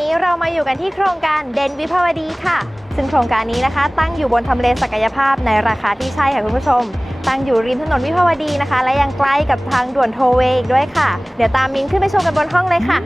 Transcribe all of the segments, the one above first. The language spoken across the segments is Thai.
นี้เรามาอยู่กันที่โครงการเดนวิภาวดีค่ะ ซึ่งโครงการนี้นะคะ ตั้งอยู่บนทำเลศักยภาพในราคาที่ใช่ค่ะคุณผู้ชม ตั้งอยู่ริมถนนวิภาวดีนะคะ และยังใกล้กับทางด่วนโทเวอีกด้วยค่ะ เดี๋ยวตามมินขึ้นไปชมกันบนห้องเลยค่ะ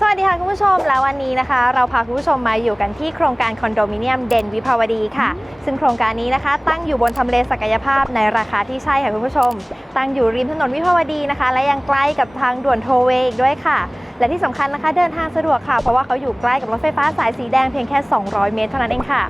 สวัสดีค่ะคุณผู้ชมแล้ววันนี้นะคะ เราพาคุณผู้ชมมาอยู่กันที่โครงการคอนโดมิเนียมเดนวิภาวดีค่ะ ซึ่งโครงการนี้นะคะ ตั้งอยู่บนทำเลศักยภาพในราคาที่ใช่ค่ะคุณผู้ชม ตั้งอยู่ริมถนนวิภาวดีนะคะ และยังใกล้กับทางด่วนโทเวอีกด้วยค่ะ และที่สำคัญนะคะเดินทางสะดวกค่ะ เพราะว่าเขาอยู่ใกล้กับรถไฟฟ้าสายสีแดงเพียงแค่ 200 เมตรเท่านั้นเองค่ะ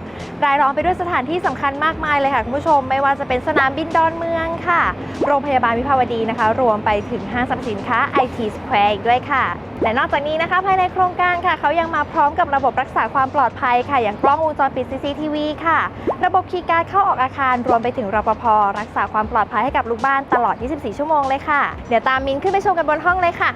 รายล้อมไปด้วยสถานที่สำคัญมากมายเลยค่ะคุณผู้ชม ไม่ว่าจะเป็นสนามบินดอนเมืองค่ะ โรงพยาบาลวิภาวดีนะคะ รวมไปถึงห้างสรรพสินค้า IT Square อีกด้วยค่ะ และนอกจากนี้นะคะภายในโครงการค่ะ เขายังมาพร้อมกับระบบรักษาความปลอดภัยค่ะ อย่างกล้องวงจรปิด CCTV ค่ะ ระบบคีย์การ์ดเข้าออกอาคารรวมไปถึงรปภรักษาความปลอดภัยให้กับลูกบ้านตลอด 24 ชั่วโมงเลยค่ะ เดี๋ยวตามมินขึ้นไปชมกันบนห้องเลยค่ะ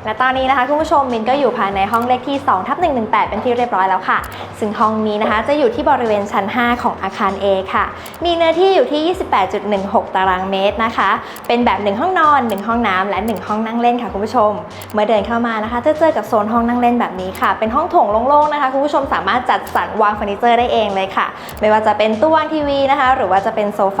และตอนนี้นะคะคุณผู้ชมมินก็อยู่ภายในห้องเลขที่2ทับ118 เป็นที่เรียบร้อยแล้วค่ะ ซึ่งห้องนี้นะคะจะอยู่ที่บริเวณชั้น 5 ของอาคาร A ค่ะ มีเนื้อที่อยู่ที่ 28.16 ตารางเมตรนะคะ เป็นแบบ 1 ห้องนอน 1 ห้องน้ำและ 1 ห้องนั่งเล่นค่ะคุณผู้ชม เมื่อเดินเข้ามานะคะจะเจอกับโซนห้องนั่งเล่นแบบนี้ค่ะ เป็นห้องโถงโล่งๆนะคะคุณผู้ชมสามารถจัดสรรวางเฟอร์นิเจอร์ได้เองเลยค่ะ ไม่ว่าจะเป็นตู้วางทีวีนะคะ หรือว่าจะเป็นโซฟ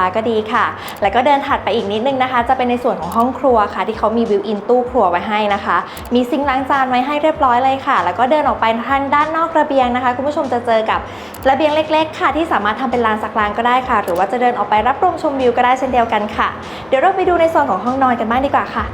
าก็ดีค่ะ แล้วก็เดินถัดไปอีกนิดนึงนะคะ จะเป็นในส่วนของห้องครัวค่ะ ที่เขามีบิวอินตู้ครัวไว้ให้นะคะมีซิงค์ล้างจานไว้ให้เรียบร้อยเลยค่ะ แล้วก็เดินออกไปทางด้านนอกระเบียงนะคะ คุณผู้ชมจะเจอกับระเบียงเล็ก ๆ ค่ะ ที่สามารถทำเป็นลานสักลานก็ได้ค่ะ หรือว่าจะเดินออกไปรับลมชมวิวก็ได้เช่นเดียวกันค่ะ เดี๋ยวเราไปดูในโซนของห้องนอนกันบ้างดีกว่าค่ะ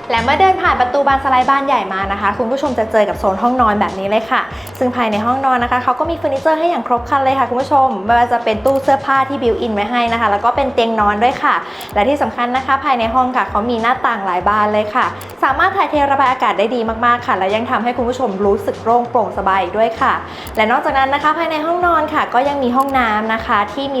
และเมื่อเดินผ่านประตูบานสไลด์บานใหญ่มานะคะ คุณผู้ชมจะเจอกับโซนห้องนอนแบบนี้เลยค่ะ ซึ่งภายในห้องนอนนะคะเขาก็มีเฟอร์นิเจอร์ให้อย่างครบครันเลยค่ะคุณผู้ชมไม่ว่าจะเป็นตู้เสื้อผ้าที่บิวอินไว้ให้นะคะ แล้วก็เป็นเตียงนอนด้วยค่ะ และที่สำคัญนะคะ ภายในห้องค่ะเขามีหน้าต่างหลายบานเลยค่ะ สามารถถ่ายเทระบายอากาศได้ดีมากๆค่ะ และยังทำให้คุณผู้ชมรู้สึกโล่งโปร่งสบายอีกด้วยค่ะ และนอกจากนั้นนะคะ ภายในห้องนอนค่ะ ก็ยังมีห้องน้ำนะคะ ที่มี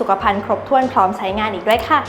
สุขภัณฑ์ครบถ้วนพร้อมใช้งานอีกด้วยค่ะ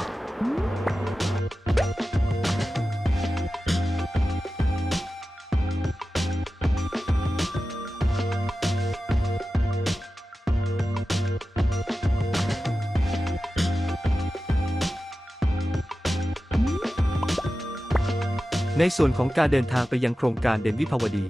ในส่วนของการเดินทางไปยังโครงการเดนวิภาวดี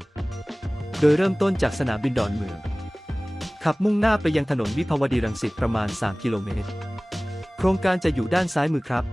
โดยเริ่มต้นจากสนามบินดอนเมือง ขับมุ่งหน้าไปยังถนนวิภาวดีรังสิตประมาณ 3 กิโลเมตร โครงการจะอยู่ด้านซ้ายมือครับ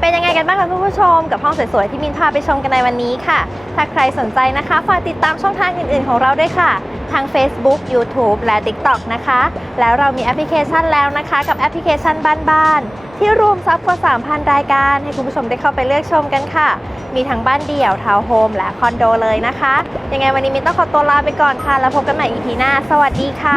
เป็นยังไงกันบ้างคะคุณผู้ชม กับห้องสวยๆที่มินพาไปชมกันในวันนี้ค่ะ ถ้าใครสนใจนะคะ ฝากติดตามช่องทางอื่นๆของเราด้วยค่ะ ทาง Facebook YouTube และ TikTok นะคะ แล้วเรามีแอปพลิเคชันแล้วนะคะ กับแอปพลิเคชันบ้านๆที่รวมซับกว่า 3,000 รายการ ให้คุณผู้ชมได้เข้าไปเลือกชมกันค่ะ มีทั้งบ้านเดี่ยวทาวน์โฮมและคอนโดเลยนะคะ ยังไงวันนี้มินต้องขอตัวลาไปก่อนค่ะ แล้วพบกันใหม่อีพีหน้า สวัสดีค่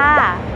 ะ